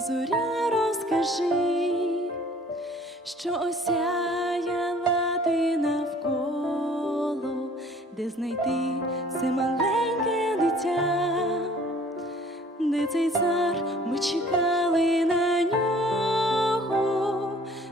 зоря розкажи, що осяяла ти навколо, де знайти це маленьке дитя, де цей цар? Ми чекали на нього,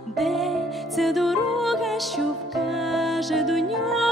де ця дорога, що вкаже до нього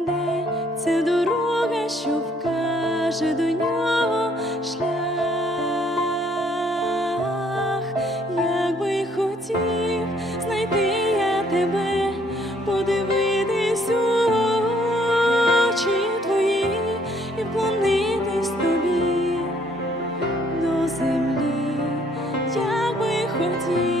як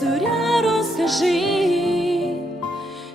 зоря розкажи,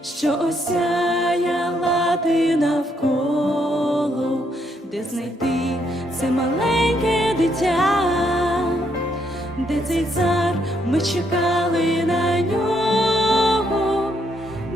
що осяяла ти навколо, де знайти це маленьке дитя, де цей цар ми чекали на нього,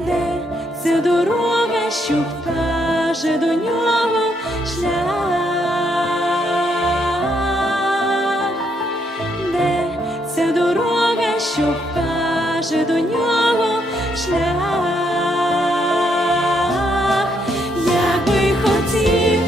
де ця дорога, що вкаже до нього шлях до нього шлях, як би хотів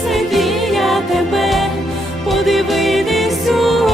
знайти я тебе, подивитись у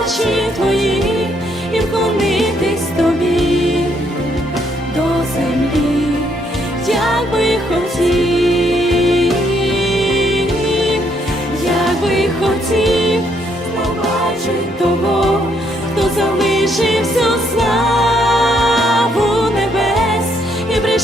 очі твої і вклонитись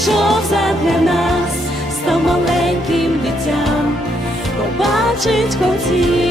прийшов задля нас, став маленьким дитям, побачить хотів.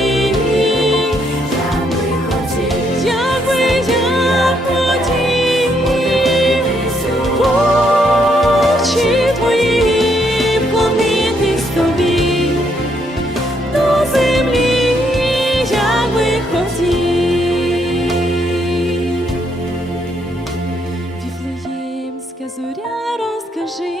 Розкажи,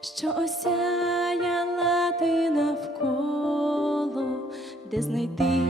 що осяяла ти навколо, де знайти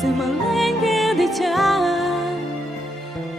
це маленьке дитя,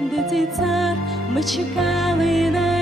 де цей цар ми чекали на